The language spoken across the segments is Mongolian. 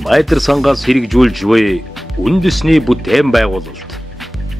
майдар сангаас хэрэгжүүлж буй үндэсний бүтээн байгуулалт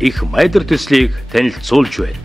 их майдар төслийг танилцуулж байна.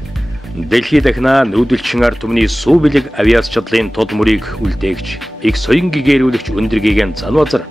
Дэлхий дахна нүүдэлчин ард түмний сүү бэлэг авиас чадлын тод мөрийг үлдээгч их соён гэгэрүүлэгч өндөргийн Занвазар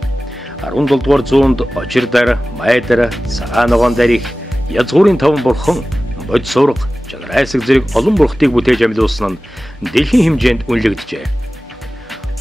17 дугаар зуунд Ожирдар, Майдар, Цагаан ногоон дарих язгуурын таван бурхан, бод сурга, жанрайсаг зэрэг олон бурхтыг бүтээж амьлуулсан нь дэлхийн хэмжээнд үнэлэгдэжээ.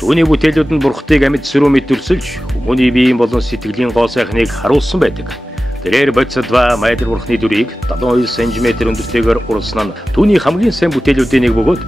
Түүний бүтээлүүд нь бурхтыг амьд сөрөө мэдэрсэлж хүмүүний биеийн болон сэтгэлийн гоо сайхныг харуулсан байдаг. Тэрээр бодсодва Майдар бурхны дүрийг 72 см өндөртэйгээр уралсан нь түүний хамгийн сайн бүтээлүүдийн нэг бөгөөд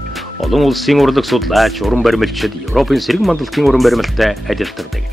олон улсын урлаг судлаач, уран баримлчид Европын сэрэг мандалтын уран баримлалтай адилтардаг.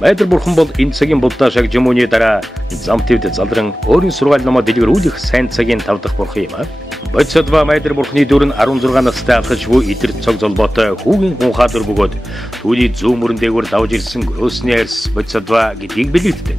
Майдар бурхан бол энэ цагийн буддаа шаг жимүүний дараа зам твд залран өөрийн сургаал намаа дэлгэрүүлэх сайн цагийн тав дахь бурхан юм а. Бодсодва Майдар бурхны дүр нь 16 настай алхаж буй идэр цог золбоотой хүүгийн гунхаа дүр бөгөөд түүний зүүн мөрөн дээгүүр давж ирсэн грөөсний арьс Бодсодва гэдгийг бэлэгддэг.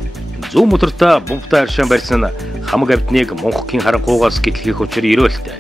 Зүүн мутартаа бумтай аршаан барьсан хамаг авдныг мунхгийн харанхуугаас гэтлэх учир өрөөлтэй.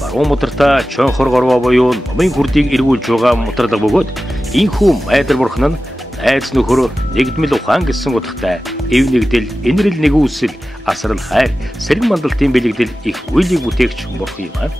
Баруун мутартаа чонхор горвоо буюу номын хүрдийг эргүүлж байгаа мутардаг бөгөөд инхүү Майдар бурхан нь айц нөхөр нэгдмэл ухаан гэсэн утгатай эв нэгдэл инрэл нэгүсэл асрал хайр сэрэг мандалтын бэлэгдэл их үйлийг бүтээгч бурхан юм аа.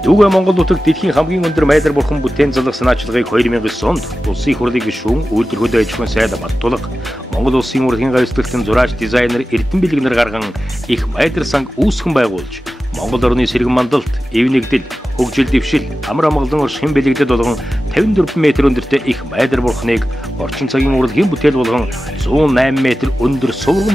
Дүүгээ Монгол нутагт дэлхийн хамгийн өндөр майдар бурхан бүтээн залгах санаачлагыг 2009 онд улсын их хурлын гишүүн үйлдвэрхүүд аж ахуйн сайд Баттулга Монгол улсын урлагийн гавьсгалын зураач дизайнер Эрдэнэ бэлгэнэр гарган их майдар санг үүсгэн байгуулж Монгол орны сэргэн мандалд, эв нэгдэл, хөгжил дэвшил, амар амгалан оршин бэлэгдэд болгон 54 м өндөртэй их майдар бурхныг орчин цагийн урлагийн бүтээл болгон 108 м өндөр сувган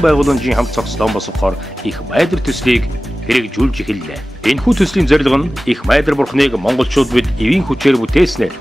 байгууламжийн хамт цогцлон босгохоор их майдар төслийг хэрэгжүүлж эхэллээ. Энэхүү төслийн зорилго нь их майдар бурхныг монголчууд бид эвийн хүчээр бүтээснээр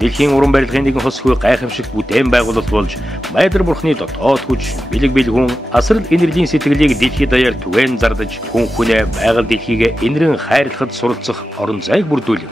дэлхийн уран барилгын нэгэн хос хүү гайхамшигт бүтээн байгуулалт болж майдар бурхны дотоод хүч, бэлэг бэлгүүн, асрал энергийн сэтгэлийг дэлхийд даяар түгээн зардаж хүн хүнээ байгаль дэлхийгэ энэрэн хайрлахад суралцах орон зайг бүрдүүлв.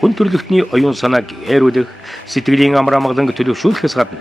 Хүн төрлөختний оюун санааг гээрүүлэх, сэтгэлийн амар амгаланг төлөвшүүлэхээс гадна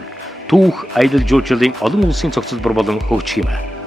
түүх аялал жуулчлалын олон улсын цогцлбор болон хөгжих юм аа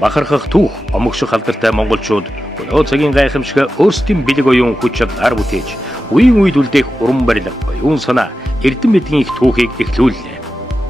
бахархах түүх омогших алдартай монголчууд өнөө цагийн гайхамшиг өөрсдийн бэлэг оюун хүч чадлаар бүтээж үеийн үед үлдээх уран барилга оюун санаа эрдэм мэдгийн их түүхийг эхлүүллээ.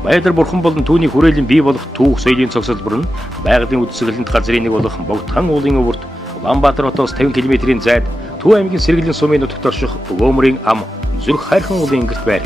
Байдар бурхан болон түүний хүрээлийн бий болох түүх соёлын цогцлбор нь байгалийн үдсгэлэнт газрын нэг болох Богдхан уулын өвөрт Улаанбаатар хотоос 50 км-ийн зайд Төв аймгийн сэргэлийн сумын нутагт орших Өгөөмрийн ам зүрх хайрхан уулын ингэрт байр.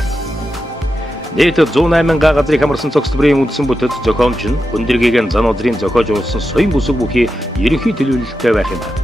Нийт 108 га газрыг хамарсан цогцлбарын үндсэн бүтэц зохиомж нь өндөргийн зан узрын зохиож уулсан соён бүсэг бүхий ерөнхий төлөвлөлттэй байх юм байна.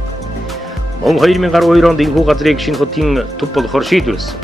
Мөн 2012 онд энэхүү газрыг шинэ хотын төв болохоор шийдвэрлсэн.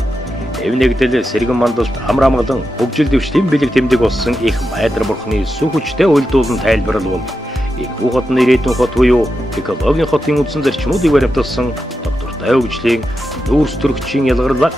Эвнэгдэл сэргэн мандалт амар амгалан хөгжил дэвшлийн бэлэг тэмдэг болсон их майдар бурхны сүх хүчтэй уйлдуулан тайлбарлал бол энэхүү хотны ирээдүйн хот буюу экологийн хотын үндсэн зарчмуудыг баримталсан доктортой хөгжлийн нүүрс төрөгчийн ялгарлага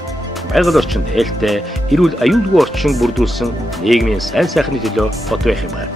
байгаль орчинд ээлтэй, эрүүл аюулгүй орчин бүрдүүлсэн нийгмийн сайн сайхны төлөө бот байх юм байна.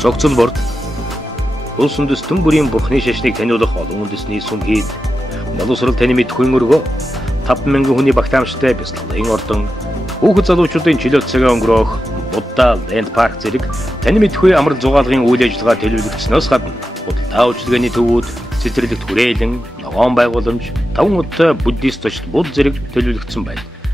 Цогцол борд. Улс үндэстэн бүрийн бурхны шашныг таниулах олон үндэсний сүмхийд боловсрал таны мэд хүн өргөө. 5000 хүний багтаамжтай бяцлагын ордон. Хүүхэд залуучуудын чөлөө цагаа өнгөрөөх Будда Ленд парк зэрэг таны мэдхгүй амар зугаалгын үйл ажиллагаа төлөвлөгдсөнөөс гадна худалдаа үйлчилгээний төвүүд цэцэрлэгт хүрээлэн, ногоон байгууламж, таван удаа буддист зочд бул зэрэг төлөвлөгдсөн байна.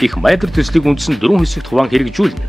Их майдар төслийг үндсэн дөрвөн хэсэгт хуваан хэрэгжүүлнэ.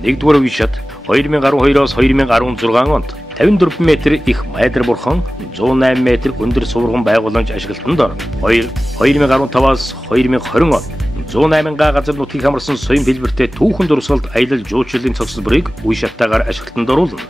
Нэгдүгээр үе шат 2012-оос 2016 онд 54 м их майдар бурхан 108 м өндөр суврган байгууламж ашиглалтанд орно. 2 2015-аас 2020 онд 108 га газар нутгийг хамарсан соён хэлбэртэй түүхэн дурсгалд аялал жуулчлалын цогцлборыг үе шаттайгаар ашиглалтанд оруулна.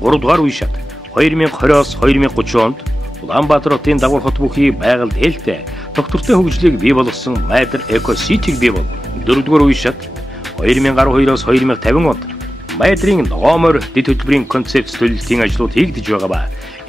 3 дугаар үе шат 2020-оос 2030 онд Улаанбаатар хотын дагвар хот бүхий байгаль ээлтэй доктортой хөгжлийг бий болгосон Майдар Эко Ситиг бий бол. Дөрөвдүгээр үе шат 2012-оос 2050 онд Майдрын ногоомор дэд хөтөлбөрийн концепт төлөлтийн ажлууд хийгдэж байгаа ба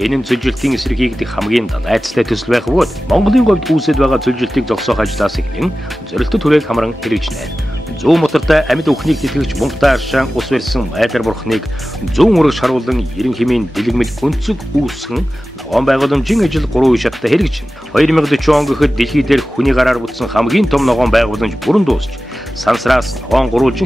энэ нь зөвлөлтийн эсрэг хийгдэх хамгийн далайцтай төсөл байх бөгөөд Монголын говьд үүсэж байгаа зөвлөлтийг зогсоох ажлаас эхлэн зорилттой түрээг хамран хэрэгжинэ. Зүүн мотортой амьд өхнийг тэтгэгч мунхтай аршаан ус барьсан майдар бурхныг зүүн үрэг шаруулan ерэн хэмээн дэлгэмэл өнцөг үүсгэн ногоон байгууламжийн ажил 3 үе шаттай хэрэгжин. 2040 он гэхэд дэлхий дээр хүний гараар бүтсэн хамгийн том ногоон байгууламж бүрэн дуусч сансраас ногоон гурвалжин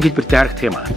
хэлбэртэй харагдах юм аа.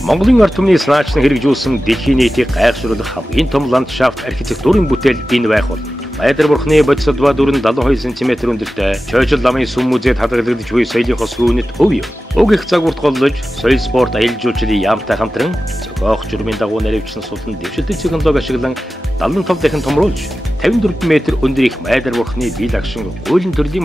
Монголын ард түмний санаачны хэрэгжүүлсэн дэлхийн нийтийг гайхшруулах хамгийн том ландшафт архитектурын бүтээл энэ байх болно. Майдар бурхны бодисодва дүр нь 72 см өндөртэй. Чойжл ламын сүм музейд хадгалагдж буй соёлын хос гүнэт өв юм. Уг их загварт голлож, соёл спорт аялал жуулчлалын яамтай хамтран зохиох журмын дагуу наривчлан сулдан дэвшилтэй технологи ашиглан 75 дахин томруулж 54 м өндөр их майдар бурхны бие лагшин гуйлан төрлийн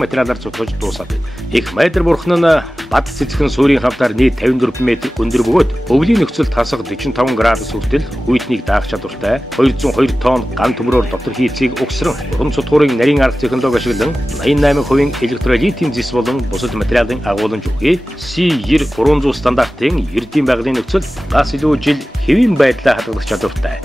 материалаар цугтаж дуусаад байна. Их майдар бурхан нь бад цэцгэн суурийн хавтаар нийт 54 м өндөр бөгөөд өвлийн нөхцөл тасах 45 градус хүртэл хүйтнийг даах чадвартай 202 тонн ган төмрөөр дотор хийцийг угсран уран цутгуурын нарийн арга технологи ашиглан 88% электролитийн зис болон бусад материалын агуулмж үгүй C90 300 стандартын эрдэм байгалийн нөхцөл газ илүү жил хэвийн байдлаа хадгалах чадвартай.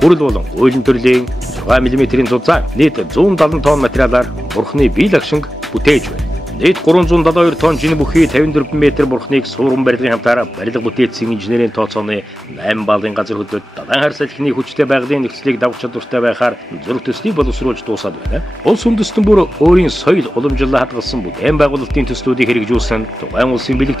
Хүрэл болон гуйлан төрлийн 6 мм-ийн зузаан нийт 170 тонн материалаар бурхны бие лагшинг бүтээж байна. Нийт 372 тонн жин бүхий 54 м бурхныг суурган барилгын хамтаараа барилга бүтээцийн инженерийн тооцооны 8 баллын газар хөдлөд далайн хар салхины хүчтэй байгалийн нөхцөлийг давах чадвартай байхаар зөрөх төслийг боловсруулж дуусаад байна. Улс үндэстэн бүр өөрийн соёл уламжлалаа хадгалсан бүтээн байгуулалтын төслүүдийг хэрэгжүүлсэн тухайн улсын бэлэг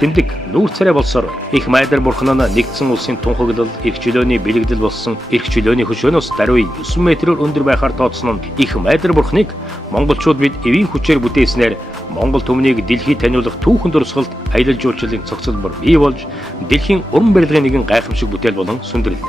тэмдэг нүүр царай болсоор их майдар бурхан нь нэгдсэн улсын тунхаглал их чөлөөний бэлэгдэл болсон их чөлөөний хөшөөнөөс даруй 9 м-ээр өндөр байхаар тооцсон нь их майдар бурханыг монголчууд бид эвийн хүчээр бүтээснээр Монгол түмнийг дэлхийд таниулах түүхэн дурсгалд аялал жуулчлалын цогцлбор бий болж дэлхийн уран барилгын нэгэн гайхамшиг бүтээл болон сүндэрлэнэ.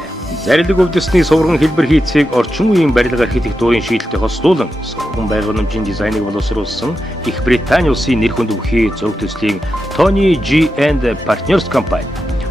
Зарилэг өвдөсний сувраган хэлбэр хийцийг орчин үеийн барилга архитектурын шийдэлтэй хослуулан сурган байгууламжийн дизайныг боловсруулсан Их Британи улсын нэр хүнд бүхий зураг төслийн Tony G and Partners компани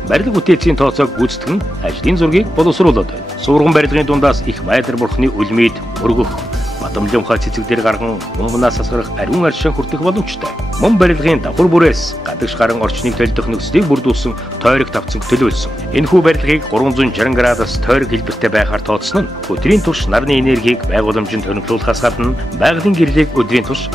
барилга бүтээцийн тооцоог гүйцэтгэн ажлын зургийг боловсруулад байна. Сурган барилгын дундаас их майдар бурхны үлмид мөргөх Бадамлын ухаа цэцэг дээр гарган мөнгнаас асгарах ариун аршин хүртэх боломжтой. Мөн барилгын давхар бүрээс гадагш гарan орчныг толдох нөхцөлийг бүрдүүлсэн тойрог тавцанг төлөвлөсөн. Энэхүү барилгыг 360 градус тойрог хэлбэртэй байхаар тооцсон нь өдрийн турш нарны энергийг байгууламжинд төнөглүүлэхээс гадна байгалийн гэрлийг өдрийн турш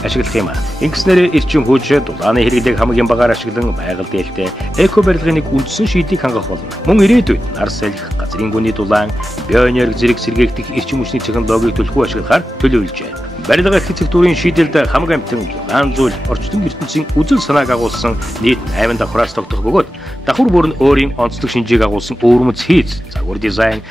ашиглах юм а. Ингэснээр эрчим хүч дулааны хэрэглээг хамгийн багаар ашиглан байгаль дээлтэй эко барилгын нэг үндсэн шийдийг хангах болно. Мөн ирээдүйд нар салхи, газрын гүний дулаан, биоэнерги зэрэг сэргээгдэх эрчим хүчний технологиг төлхөө ашиглахаар төлөвлөжээ. Барилга архитектурын шийдэлд хамаг амтан гаан зүйл орчлон ертөнцийн үзэл санааг агуулсан нийт 8 давхраас тогтох бөгөөд давхар бүр нь өөрийн онцлог шинжийг агуулсан өвөрмөц хийц, загвар дизайн,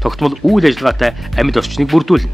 тогтмол үйл ажиллагаатай амьд орчныг бүрдүүлнэ.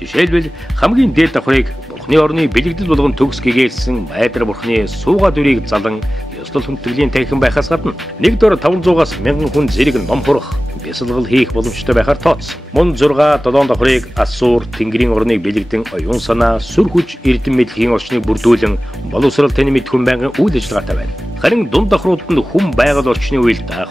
Жишээлбэл хамгийн дээд давхрыг Бурхны орны бэлэгдэл болгон төгс гэгээсэн майдар бурхны сууга дүрийг залан ёслол хүндэтгэлийн танхим байхаас гадна нэг дор 500-аас 1000 хүн зэрэг ном хурах, бясалгал хийх боломжтой байхаар тооцсон. Мөн 6 7 давхрыг асуур тэнгэрийн орныг бэлэгдэн оюун санаа, сүр хүч, эрдэм мэдлэгийн орчныг бүрдүүлэн боловсрал тань мэд хүн байнгын үйл ажиллагаатай байна. Харин дунд давхрууд нь хүн байгаль орчны үйл даах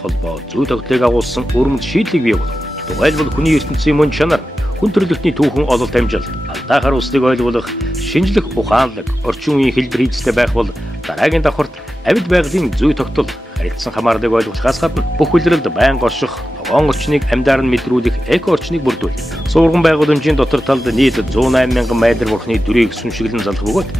холбоо зүй тогтлыг агуулсан өрмөд шийдлийг бий болгох. Тухайлбал хүний ертөнцийн мөн чанар хүн төрөлхтний түүхэн ололт амжилт алдаахаар үслийг ойлгуулах шинжлэх ухаанлаг орчин үеийн хэлбэр хийцтэй байх бол дараагийн давхарт амьд байгалийн зүй тогтол харилцан хамаардаг ойлгуулахаас гадна бүх үйлрэлд байнга орших ногоон орчныг амьдаар нь мэдрүүлэх эко орчныг бүрдүүл. Суурган байгууламжийн дотор талд нийт 108 мянган майдар бурхны дүрийг сүншиглэн залах бөгөөд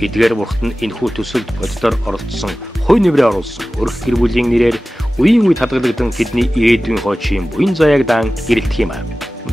эдгээр бурхт нь энэхүү төсөлд боддоор оролцсон хой нэврээ оруулсан өрх гэр бүлийн нэрээр үеийн үед хадгалагдсан тэдний ирээдүйн хоочийн буян заяаг даан гэрэлтэх юм аа.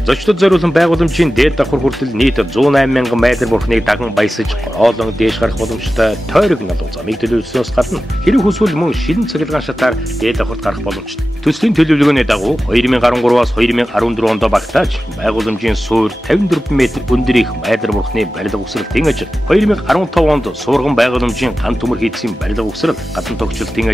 Зочдод зориулсан байгууламжийн дээд давхар хүртэл нийт 108 мянган метр бурхныг даган баясаж гороолон дээш гарах боломжтой тойрог налуу замыг төлөвлөснөөс гадна хэрэг хүсвэл мөн шилэн цахилгаан шатаар дээд давхарт гарах боломжтой. Төслийн төлөвлөгөөний дагуу 2013-аас 2014 онд багтааж байгууламжийн суур 54 м өндөр их метр бурхны барилга угсралтын ажил 2015 онд суурган байгууламжийн ган төмөр хийдсэн барилга угсрал гадна тогтчлтын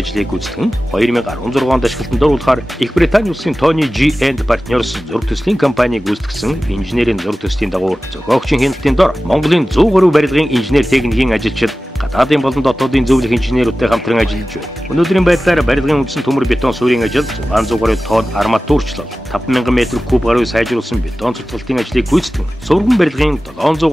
ажлыг гүйцэтгэн 2016 онд ашиглалтанд оруулахаар Их Британи улсын Tony G and Partners зураг төслийн компани компаниг гүйцэтгэсэн инженерийн зураг төслийн дагуу зохиогчийн хяналтын дор Монголын 103 барилгын инженер техникийн ажилчид гадаадын болон дотоодын зөвлөх инженерүүдтэй хамтран ажиллаж байна. Өнөөдрийн байдлаар барилгын үндсэн төмөр бетон суурийн ажил 600 гаруй тонн арматурчлал, 5000 м куб гаруй сайжруулсан бетон цуцгалтын ажлыг гүйцэтгэв. Сурган барилгын 700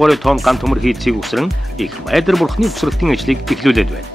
гаруй тонн ган төмөр хийцийг үсрэн их майдар бурхны цуцгалтын ажлыг эхлүүлээд байна.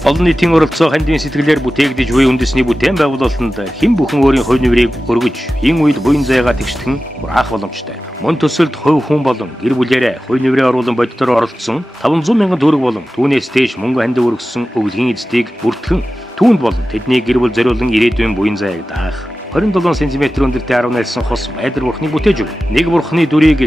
Олон нийтийн оролцоо хандийн сэтгэлээр бүтээгдэж буй үндэсний бүтээн байгуулалтанд хэн бүхэн өөрийн хувь нэмрийг өргөж, энэ үед буян заяагаа тэгштгэн хураах боломжтой. Мөн төсөлд хувь хүн болон гэр бүлээрээ хувь нэмрээ оруулан бодитоор оролцсон 500 мянган төгрөг болон түүнээс дээш мөнгө хандив өргөссөн өвлгийн эзэдийг бүртгэн түүнд болон тэдний гэр бүл зориулан ирээдүйн буян заяаг даах 27 см өндөртэй 19 хос майдар бурхныг бүтээж өг. Нэг бурхны дүрийг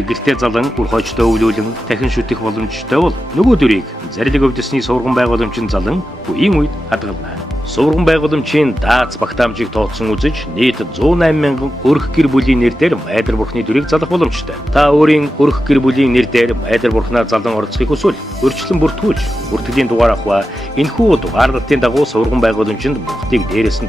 гэртээ залан үр хойчтой өвлүүлэн дахин шүтэх боломжтой бол нөгөө дүрийг зарилэг өвдөсний сурган байгууламжинд залан үеийн үед хадгална. Сурган байгууламжийн дац багтаамжийг тооцсон үзэж нийт 108 мянган өрх гэр бүлийн нэр дээр Майдар бурхны дүрийг залах боломжтой. Та өөрийн өрх гэр бүлийн нэр дээр Майдар бурхнаа залан оролцохыг хүсвэл өрчлөн бүртгүүлж бүртгэлийн дугаар авах ба энэхүү дугаарлалтын дагуу сурган байгууламжинд бурхтыг дээрээс нь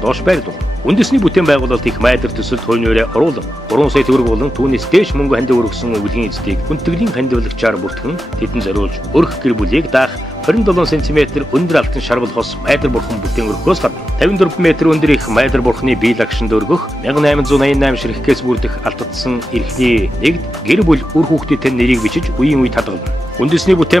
доош байрлуул. Үндэсний бүтээн байгуулалт их Майдар төсөлд хойнороо оруулан 3 сая төгрөг болон түүнээс дээш мөнгө хандив өргөсөн өвлгийн эзэдийг хүндэтгэлийн хандивлагчаар бүртгэн тэдэн зориулж өрх гэр бүлийг даах 27 см өндөр алтан шарвал хос Майдар бурхан бүтээн өргөхөөс гадна 54 м өндөр их Майдар бурханы бие лагшинд өргөх 1888 ширхгээс бүрдэх алдагдсан эрхний нэгд гэр бүл үр хүүхдэд тань нэрийг бичиж үеийн үе татгална. Үндэсний бүтээн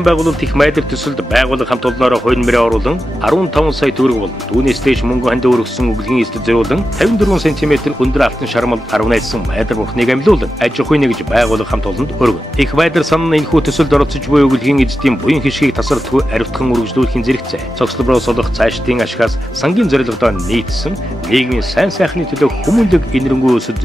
байгуулалт их майдар төсөлд байгууллага хамт олноороо хойно мөрөө оруулан 15 сая төгрөг бол түүнээс дэш мөнгө хандаа өргөсөн өглөгийн эсдэд зориулан 54 см өндөр алтан шармал 18 майдар бурхныг амьлуулан аж ахуйн нэгж байгууллага хамт олонд өргөн. Их майдар сан энэхүү төсөлд оролцож буй өглөгийн эзэдийн буян хишгийг тасардгүй аривтхан үргэлжлүүлэхийн зэрэгцээ. Цогцлбороо солих цаашдын ашигаас сангийн зорилгодоо нийцсэн нийгмийн сайн сайхны төлөө хүмүүнлэг инэрэнгүй өсөж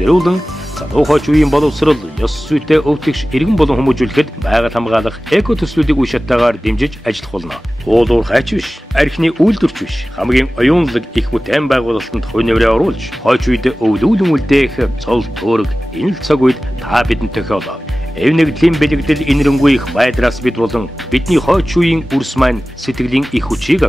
зориулан залуу хойч үеийн боловсрол, ёс зүйтэй өвтгш иргэн болон хүмүүжүүлэхэд байгаль хамгаалах эко төслүүдийг үе шатаагаар дэмжиж ажиллах болно. Уулуур хайч биш, архины үйлдвэрч биш, хамгийн оюунлаг их бүтээн байгуулалтанд хувь оруулж, хойч үед өвлүүлэн үлдээх цол төөрөг энэ л цаг үед та бидэнтэй холоо. Эв нэгдлийн бэлэгдэл инэрэнгүй их байдраас бид болон бидний хойч үеийн үрс маань сэтгэлийн их хүчийг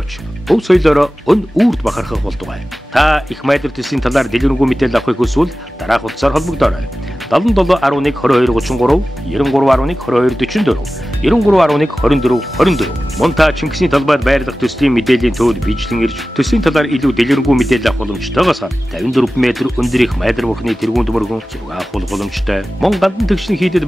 авч өв соёлоороо өн үрд бахархах болдог. Та их майдар төслийн талаар дэлгэрэнгүй мэдээлэл авахыг хүсвэл дараах утсаар холбогдоорой. 77 11 22 33 93 11 22 44 93 11 24 24 мөн та Чингисийн талбайд байрлах төслийн мэдээллийн төвд бичлэн ирж төслийн талаар илүү дэлгэрэнгүй мэдээлэл авах боломжтойгоос 54 м өндөр их майдар бүхний тэргуун төмөргөн зураг авах боломжтой. Мон гадна төгшний хийдэд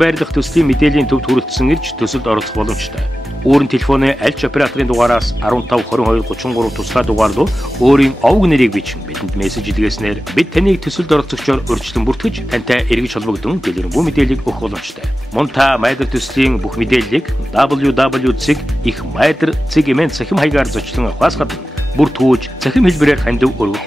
байрлах төслийн мэдээллийн төвд хүрэлцсэн ирж төсөлд оролцох боломжтой. Өөрийн телефоны альч операторын дугаараас 15 22 33 тусгай дугаар руу өөрийн овг нэрийг бичин бидэнд мессеж илгээснээр бид таныг төсөлд оролцогчоор урьдчилан бүртгэж тантай эргэж холбогдсон дэлгэрэнгүй мэдээллийг өгөх боломжтой. Мөн та майдар төслийн бүх мэдээллийг www.их-майдар.cgmn цахим хаягаар зочлон авахаас гадна бүртгүүлж цахим хэлбэрээр хандив өргөх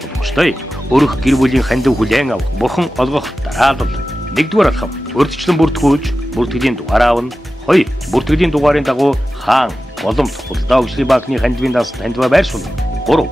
боломжтой. Өрөх гэр бүлийн хандив хүлээн авах, бурхан олгох дараалал. Нэгдүгээр алхам урьдчилан бүртгүүлж бүртгэлийн дугаараа авна 2. Бүртгэлийн дугаарын дагуу хаан, голомт, хулдаа өгшлийн банкны хандивын дас тандва байршуул. 3.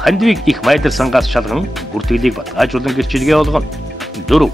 Хандивыг их майдар сангаас шалган бүртгэлийг батгаажуулан гэрчилгээ олгоно. 4.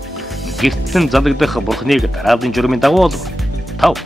Гэртэн залагдах бурхныг дараалын журмын дагуу олгоно. 5.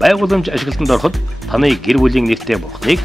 Байгууламж ашиглалтанд ороход таны гэр бүлийн нэртэй бурхныг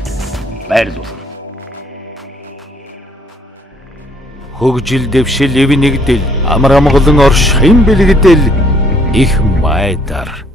байрлуулна. хөгжил дэвшил эв нэгдэл амар амгалан орш хин бэлгдэл их майдар